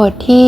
บทที่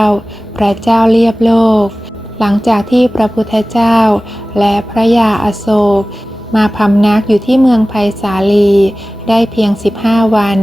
69 พระเจ้าเรียบโลก หลังจากที่พระพุทธเจ้า และพระยาอโศก มาพำนักอยู่ที่เมืองไผ่สาลี ได้เพียง 15 วัน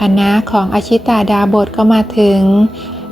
คณะของอชิตาดาบทก็มาถึง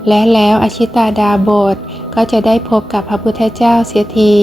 และแล้วอชิตาดาบทก็จะได้พบกับพระพุทธเจ้าเสียที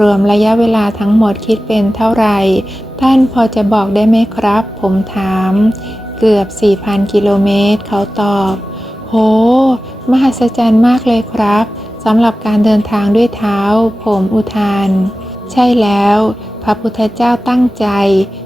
รวมระยะเวลาทั้งหมดคิดเป็นเท่าไหร่ ท่านพอจะบอกได้ไหมครับ ผมถาม เกือบ 4,000 กิโลเมตร เขาตอบ โห มหัศจรรย์มากเลยครับสำหรับการเดินทางด้วยเท้า ผมอุทาน ใช่แล้ว พระพุทธเจ้าตั้งใจ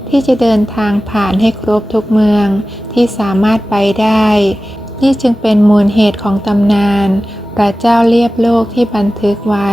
ที่จะเดินทางผ่านให้ครบทุกเมืองที่สามารถไปได้ นี่จึงเป็นมูลเหตุของตำนาน พระเจ้าเรียบโลกที่บันทึกไว้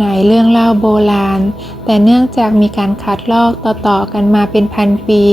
ในเรื่องเล่าโบราณ แต่เนื่องจากมีการคัดลอกต่อๆกันมาเป็นพันปี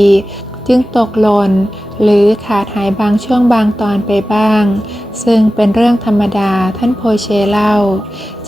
จึงตกหล่นหรือขาดหายบางช่วงบางตอนไปบ้าง ซึ่งเป็นเรื่องธรรมดาท่านโพเชเล่า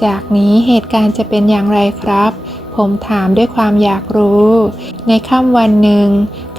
จากนี้เหตุการณ์จะเป็นอย่างไรครับ ผมถามด้วยความอยากรู้ ในค่ำวันหนึ่ง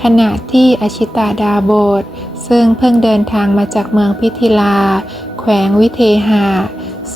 ขณะที่อชิตาดาโบทซึ่งเพิ่งเดินทางมาจากเมืองพิธิลา แขวงวิเทหะ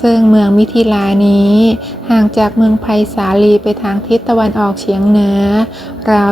ซึ่งเมืองมิถิลานี้ ห่างจากเมืองไผ่สาลีไปทางทิศตะวันออกเฉียงเหนือ ราว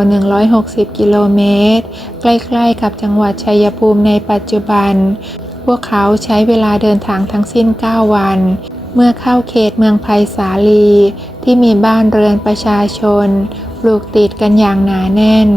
160 กิโลเมตร ใกล้ๆกับจังหวัดชัยภูมิในปัจจุบัน พวกเขาใช้เวลาเดินทางทั้งสิ้น 9 วัน เมื่อเข้าเขตเมืองไผ่สาลี ที่มีบ้านเรือนประชาชน ปลูกติดกันอย่างหนาแน่น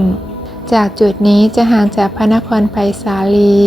จากจุดนี้จะห่างจากพระนครไผ่สาลี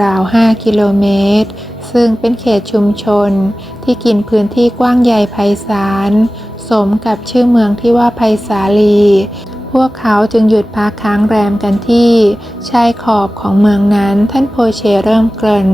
ราว 5 กิโลเมตร ซึ่งเป็นเขตชุมชนที่กินพื้นที่กว้างใหญ่ไพศาล สมกับชื่อเมืองที่ว่าไผ่สาลี พวกเขาจึงหยุดพักค้างแรมกันที่ชายขอบของเมืองนั้นท่านโพเชเริ่มเกริ่น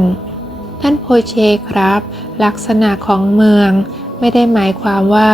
ท่านโพเชครับ ลักษณะของเมืองไม่ได้หมายความว่า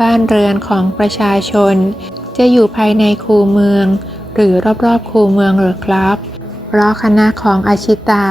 บ้านเรือนของประชาชน จะอยู่ภายในคูเมือง หรือรอบๆคูเมืองหรือครับเพราะคณะของอาชิตะ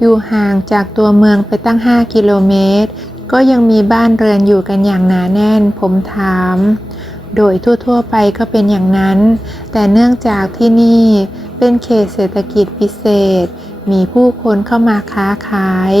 อยู่ห่างจากตัวเมืองไปตั้ง 5 กิโลเมตร ก็ยังมีบ้านเรือนอยู่กันอย่างหนาแน่น ผมถาม โดยทั่วๆไปก็เป็นอย่างนั้น แต่เนื่องจากที่นี่เป็นเขตเศรษฐกิจพิเศษ มีผู้คนเข้ามาค้าขาย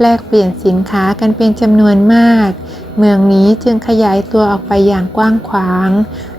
แลกเปลี่ยนสินค้ากันเป็นจำนวนมาก เมืองนี้จึงขยายตัวออกไปอย่างกว้างขวาง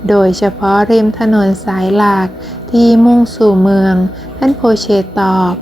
โดยเฉพาะริมถนนสายหลักที่มุ่งสู่เมือง ท่านโพเชตอบ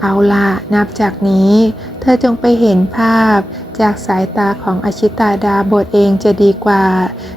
เอาละนับจากนี้ เธอจงไปเห็นภาพจากสายตาของอชิตาดาบทเองจะดีกว่า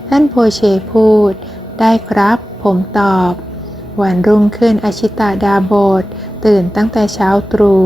ท่านโพเชพูด ได้ครับ ผมตอบวันรุ่งขึ้นอชิตาดาบท ตื่นตั้งแต่เช้าตรู่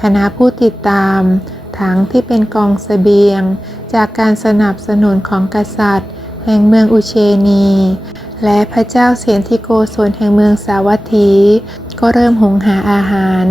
คณะผู้ติดตาม ทั้งที่เป็นกองเสบียง จากการสนับสนุนของกษัตริย์ แห่งเมืองอุเชนี และพระเจ้าเสียนทิโกศลแห่งเมืองสาวัตถี ก็เริ่มหุงหาอาหาร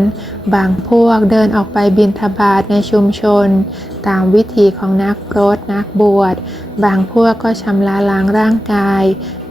บางพวกเดินออกไปบินทบาทในชุมชน ตามวิถีของนักพรตนักบวช บางพวกก็ชำระล้างร่างกาย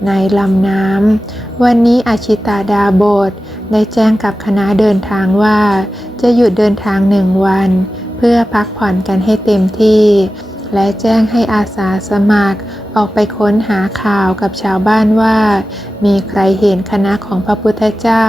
ในลำน้ำ วันนี้อาชิตาดาบทได้แจ้งกับคณะเดินทางว่า จะหยุดเดินทางหนึ่งวัน เพื่อพักผ่อนกันให้เต็มที่ และแจ้งให้อาสาสมัคร ออกไปค้นหาข่าวกับชาวบ้านว่า มีใครเห็นคณะของพระพุทธเจ้า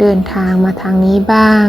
เดินทางมาทางนี้บ้าง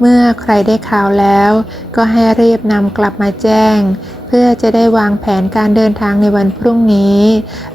เมื่อใครได้ข่าวแล้ว ก็ให้รีบนำกลับมาแจ้ง เพื่อจะได้วางแผนการเดินทางในวันพรุ่งนี้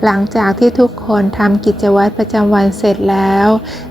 หลังจากที่ทุกคนทำกิจวัตรประจำวันเสร็จแล้ว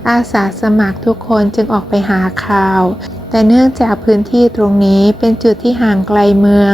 อาสาสมัครทุกคนจึงออกไปหาข่าว แต่เนื่องจากพื้นที่ตรงนี้เป็นจุดที่ห่างไกลเมือง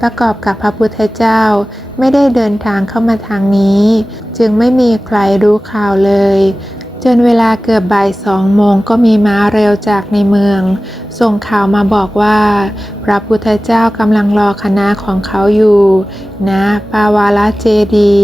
ประกอบกับพระพุทธเจ้า ไม่ได้เดินทางเข้ามาทางนี้ จึงไม่มีใครรู้ข่าวเลย จนเวลาเกือบบ่ายสองโมงก็มีม้าเร็วจากในเมือง ส่งข่าวมาบอกว่า พระพุทธเจ้ากำลังรอคณะของเขาอยู่นะปาวาลเจดี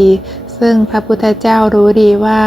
ซึ่งพระพุทธเจ้ารู้ดีว่า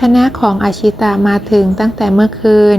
คณะของอาชิตามาถึงตั้งแต่เมื่อคืน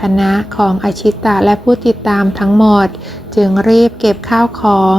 คณะของอาชิตะและผู้ติดตามทั้งหมด จึงรีบเก็บข้าวของ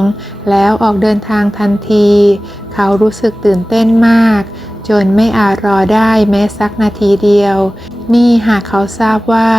แล้วออกเดินทางทันที เขารู้สึกตื่นเต้นมาก จนไม่อาจรอได้แม้สักนาทีเดียว นี่หากเขาทราบว่า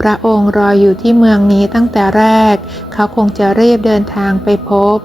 พระองค์รออยู่ที่เมืองนี้ตั้งแต่แรก เขาคงจะรีบเดินทางไปพบ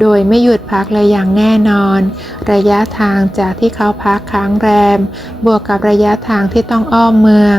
โดยไม่หยุดพักเลยอย่างแน่นอน ระยะทางจากที่เขาพักค้างแรม บวกกับระยะทางที่ต้องอ้อมเมือง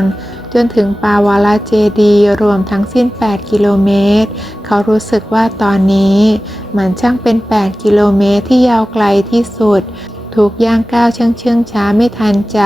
จนถึงปาวาลาเจดีรวมทั้งสิ้น 8 กิโลเมตร เขารู้สึกว่าตอนนี้มันช่างเป็น 8 กิโลเมตรที่ยาวไกลที่สุด ถูกย่างก้าวเชื่องเชื่องช้าไม่ทันใจ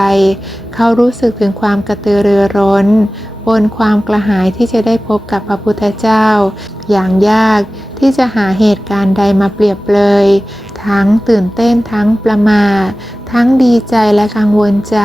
เขารู้สึกถึงความกระตือรือร้นบนความกระหายที่จะได้พบกับพระพุทธเจ้า อย่างยากที่จะหาเหตุการณ์ใดมาเปรียบเลย ทั้งตื่นเต้นทั้งประมาททั้งดีใจและกังวลใจ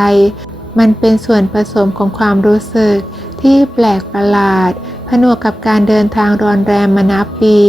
มันเป็นส่วนผสมของความรู้สึกที่แปลกประหลาด ผนวกกับการเดินทางรอนแรมมานับปี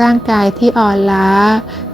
ร่างกายที่อ่อนล้า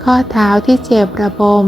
ข้อเท้าที่เจ็บระบม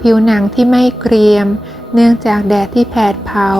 ผิวหนังที่ไม่เกรียม เนื่องจากแดดที่แผดเผา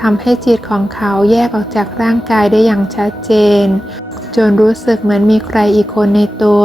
ทำให้จิตของเขาแยกออกจากร่างกายได้อย่างชัดเจน จนรู้สึกเหมือนมีใครอีกคนในตัว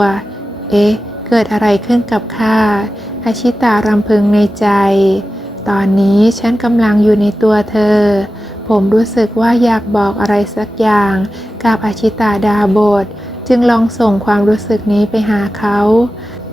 เอ๊ะ เกิดอะไรขึ้นกับข้าอาชิตารำพึงในใจ ตอนนี้ฉันกำลังอยู่ในตัวเธอ ผมรู้สึกว่าอยากบอกอะไรสักอย่าง กับอาชิตาดาบท จึงลองส่งความรู้สึกนี้ไปหาเขา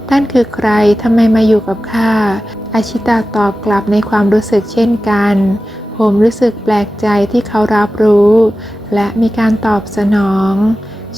ท่านคือใครทำไมมาอยู่กับข้า อาชิตาตอบกลับในความรู้สึกเช่นกัน ผมรู้สึกแปลกใจที่เขารับรู้ และมีการตอบสนอง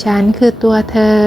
ฉันคือตัวเธอ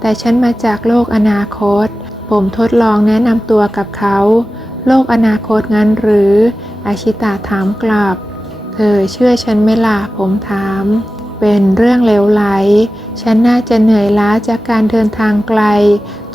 แต่ฉันมาจากโลกอนาคต ผมทดลองแนะนำตัวกับเขา โลกอนาคตงั้นหรืออาชิตาถามกลับ เธอเชื่อฉันไม่ล่ะผมถาม เป็นเรื่องเลวไหล ฉันน่าจะเหนื่อยล้าจากการเดินทางไกล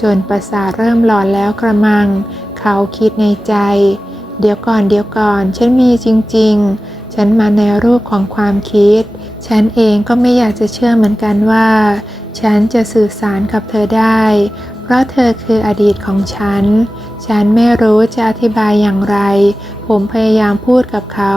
จนประสาทเริ่มหลอนแล้วกระมัง เขาคิดในใจ เดี๋ยวก่อนเดี๋ยวก่อน ฉันมีจริง ๆ ฉันมาในรูปของความคิด ฉันเองก็ไม่อยากจะเชื่อเหมือนกันว่า ฉันจะสื่อสารกับเธอได้ เพราะเธอคืออดีตของฉัน ฉันไม่รู้จะอธิบายอย่างไร ผมพยายามพูดกับเขา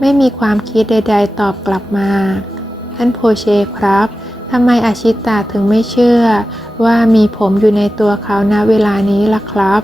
ไม่มีความคิดใด ๆ ตอบกลับมา ท่านโพเชครับทำไมอาชิตาถึงไม่เชื่อ ว่ามีผมอยู่ในตัวเขาณเวลานี้ล่ะครับ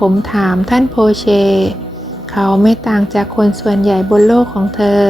ผมถามท่านโพเช เขาไม่ต่างจากคนส่วนใหญ่บนโลกของเธอ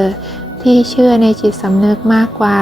ที่เชื่อในจิตสำนึกมากกว่า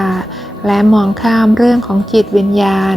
และมองข้ามเรื่องของจิตวิญญาณ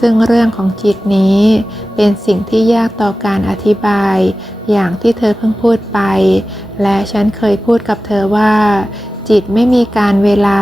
ซึ่งเรื่องของจิตนี้ เป็นสิ่งที่ยากต่อการอธิบาย อย่างที่เธอเพิ่งพูดไป และฉันเคยพูดกับเธอว่า จิตไม่มีการเวลา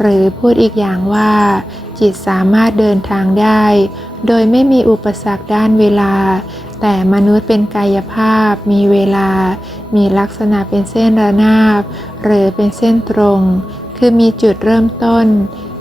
หรือพูดอีกอย่างว่า จิตสามารถเดินทางได้ โดยไม่มีอุปสรรคด้านเวลา แต่มนุษย์เป็นกายภาพ มีเวลา มีลักษณะเป็นเส้นระนาบ หรือเป็นเส้นตรง คือมีจุดเริ่มต้น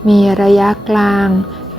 มีระยะกลาง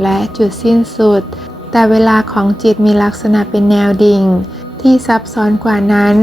และจุดสิ้นสุด แต่เวลาของจิตมีลักษณะเป็นแนวดิ่ง ที่ซับซ้อนกว่านั้น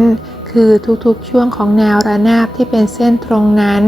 คือทุกๆช่วงของแนวระนาบที่เป็นเส้นตรงนั้น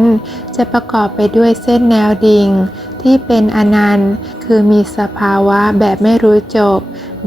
จะประกอบไปด้วยเส้นแนวดิ่ง ที่เป็นอนันต์ คือมีสภาวะแบบไม่รู้จบ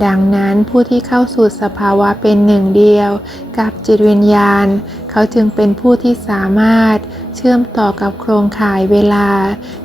ดังนั้นผู้ที่เข้าสู่สภาวะเป็นหนึ่งเดียว กับจิตวิญญาณ เขาจึงเป็นผู้ที่สามารถเชื่อมต่อกับโครงข่ายเวลา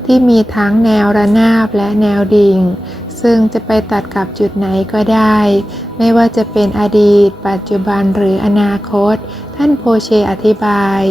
ที่มีทั้งแนวระนาบและแนวดิ่ง ซึ่งจะไปตัดกับจุดไหนก็ได้ ไม่ว่าจะเป็นอดีต ปัจจุบันหรืออนาคต ท่านโพเชอธิบาย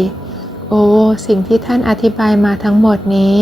โอ้ สิ่งที่ท่านอธิบายมาทั้งหมดนี้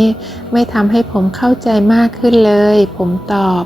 ไม่ทำให้ผมเข้าใจมากขึ้นเลย ผมตอบ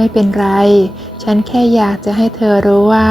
ไม่เป็นไร ฉันแค่อยากจะให้เธอรู้ว่า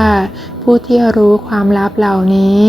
ผู้ที่รู้ความลับเหล่านี้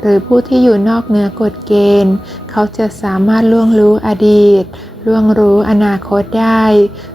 หรือผู้ที่อยู่นอกเหนือกฎเกณฑ์ เขาจะสามารถล่วงรู้อดีตล่วงรู้อนาคตได้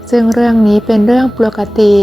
ซึ่งเรื่องนี้เป็นเรื่องปกติ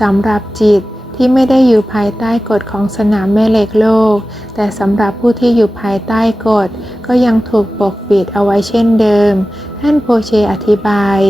สำหรับจิตที่ไม่ได้อยู่ภายใต้กฎของสนามแม่เหล็กโลก แต่สำหรับผู้ที่อยู่ภายใต้กฎ ก็ยังถูกปกปิดเอาไว้เช่นเดิม ท่านโพเชอธิบาย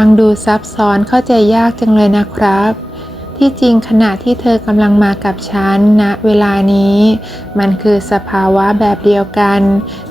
ฟังดูซับซ้อนเข้าใจยากจังเลยนะครับ ที่จริงขณะที่เธอกำลังมากับฉันณเวลานี้ มันคือสภาวะแบบเดียวกัน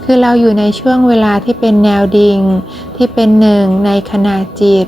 คือเราอยู่ในช่วงเวลาที่เป็นแนวดิ่ง ที่เป็นหนึ่งในขณะจิต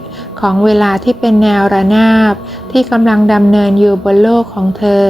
ของเวลาที่เป็นแนวระนาบ ที่กำลังดำเนินอยู่บนโลกของเธอ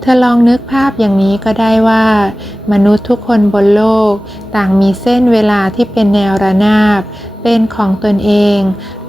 เธอลองนึกภาพอย่างนี้ก็ได้ว่า มนุษย์ทุกคนบนโลก ต่างมีเส้นเวลาที่เป็นแนวระนาบ เป็นของตนเอง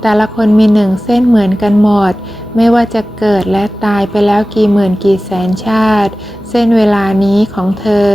แต่ละคนมีหนึ่งเส้นเหมือนกันหมด ไม่ว่าจะเกิดและตายไปแล้วกี่หมื่นกี่แสนชาติ เส้นเวลานี้ของเธอ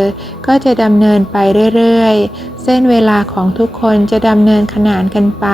ก็จะดำเนินไปเรื่อยๆ เส้นเวลาของทุกคนจะดำเนินขนานกันไป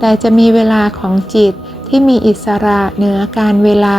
แต่จะมีเวลาของจิตที่มีอิสระเหนือการเวลา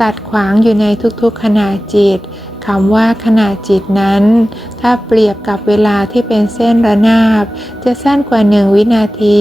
ตัดขวางอยู่ในทุกๆขณะจิตคำว่าขณะจิตนั้น ถ้าเปรียบกับเวลาที่เป็นเส้นระนาบ จะสั้นกว่า 1 วินาที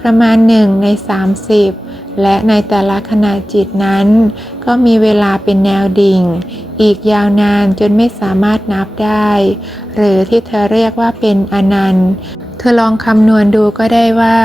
ประมาณ 1 ใน 30 และในแต่ละขณะจิตนั้น ก็มีเวลาเป็นแนวดิ่ง อีกยาวนานจนไม่สามารถนับได้ หรือที่เธอเรียกว่าเป็นอนันต์ เธอลองคำนวณดูก็ได้ว่า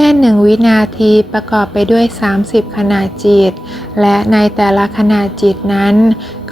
ค่หนึ่งวินาทีประกอบไปด้วย 30 ขณะจิต และในแต่ละขณะจิตนั้น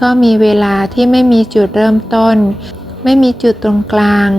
ก็มีเวลาที่ไม่มีจุดเริ่มต้น ไม่มีจุดตรงกลาง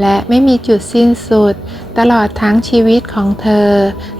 และไม่มีจุดสิ้นสุด ตลอดทั้งชีวิตของเธอ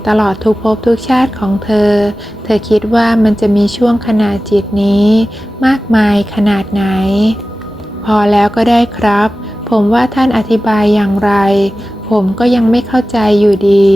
ตลอดทุกภพทุกชาติของเธอ เธอคิดว่ามันจะมีช่วงขณะจิตนี้ มากมายขนาดไหน พอแล้วก็ได้ครับ ผมว่าท่านอธิบายอย่างไร ผมก็ยังไม่เข้าใจอยู่ดี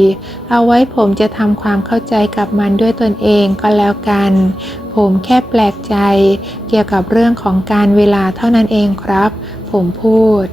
เอาไว้ผมจะทำความเข้าใจกับมันด้วยตนเองก็แล้วกัน ผมแค่แปลกใจ เกี่ยวกับเรื่องของการเวลาเท่านั้นเองครับ ผมพูด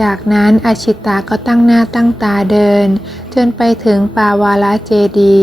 จากนั้นอาชิตาก็ตั้งหน้าตั้งตาเดิน จนไปถึงปาวาลาเจดี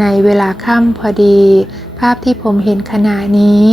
ในเวลาค่ำพอดี ภาพที่ผมเห็นขณะนี้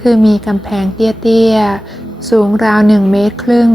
คือมีกำแพงเตี้ยๆ สูงราวหนึ่งเมตรครึ่ง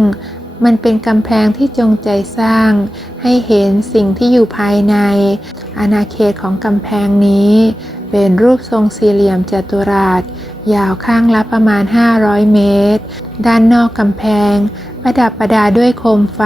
มันเป็นกำแพงที่จงใจสร้าง ให้เห็นสิ่งที่อยู่ภายใน อาณาเขตของกำแพงนี้ เป็นรูปทรงสี่เหลี่ยมจัตุรัส ยาวข้างละประมาณ 500 เมตร ด้านนอกกำแพง ประดับประดาด้วยโคมไฟ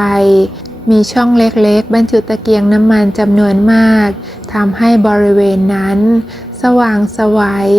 มีช่องเล็กๆ บรรจุตะเกียงน้ำมันจำนวนมากทำให้บริเวณนั้น สว่างสวัย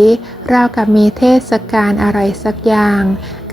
ราวกับมีเทศกาลอะไรสักอย่าง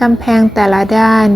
กำแพงแต่ละด้าน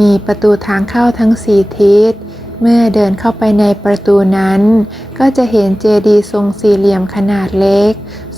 มีประตูทางเข้าทั้งสี่ทิศ เมื่อเดินเข้าไปในประตูนั้น ก็จะเห็นเจดีย์ทรงสี่เหลี่ยมขนาดเล็ก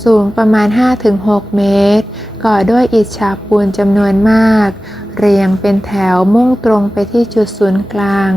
สูงประมาณ 5-6 เมตร ก่อด้วยอิฐฉาบปูนจำนวนมาก เรียงเป็นแถวมุ่งตรงไปที่จุดศูนย์กลาง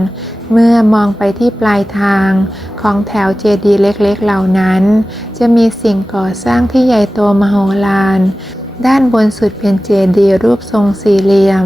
เมื่อมองไปที่ปลายทางของแถวเจดีย์เล็กๆเหล่านั้น จะมีสิ่งก่อสร้างที่ใหญ่โตมโหฬารด้านบนสุดเป็นเจดีย์รูปทรงสี่เหลี่ยม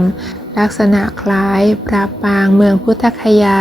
ลักษณะคล้ายปราปางเมืองพุทธคยา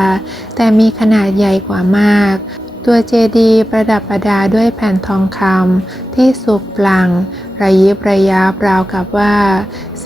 แต่มีขนาดใหญ่กว่ามาก ตัวเจดีย์ประดับประดาด้วยแผ่นทองคำที่สุกปลัง ระยิบระยับราวกับว่า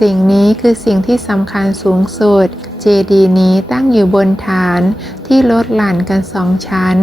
สิ่งนี้คือสิ่งที่สำคัญสูงสุด เจดีย์นี้ตั้งอยู่บนฐานที่ลดหลั่นกันสองชั้น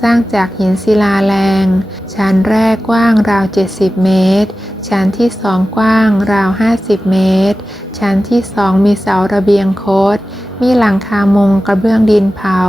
สร้างจากหินศิลาแรง ชั้นแรกกว้างราว 70 เมตร ชั้นที่สองกว้างราว 50 เมตร ชั้นที่สองมีเสาระเบียงโคดมีหลังคามุงกระเบื้องดินเผา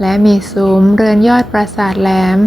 และมีซุ้มเรือนยอดปราสาทแหลม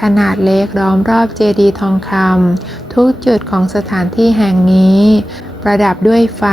ขนาดเล็กล้อมรอบเจดีย์ทองคำทุกจุดของสถานที่แห่งนี้ ประดับด้วยไฟ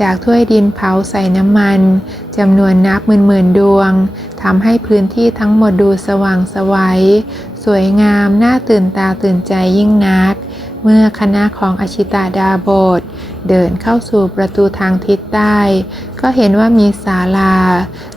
จากถ้วยดินเผาใส่น้ำมันจำนวนนับหมื่นๆดวงทำให้พื้นที่ทั้งหมดดูสว่างไสวัยสวยงามน่าตื่นตาตื่นใจยิ่งนัก เมื่อคณะของอชิตาดาโบสเดินเข้าสู่ประตูทางทิศใต้ ก็เห็นว่ามีศาลา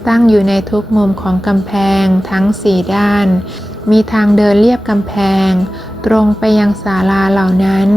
ตั้งอยู่ในทุกมุมของกำแพงทั้งสี่ด้าน มีทางเดินเลียบกำแพง ตรงไปยังศาลาเหล่านั้น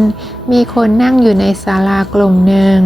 มีคนนั่งอยู่ในศาลากลุ่มหนึ่ง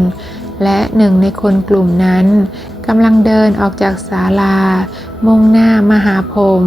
และหนึ่งในคนกลุ่มนั้นกำลังเดินออกจากศาลา มุ่งหน้ามาหาผม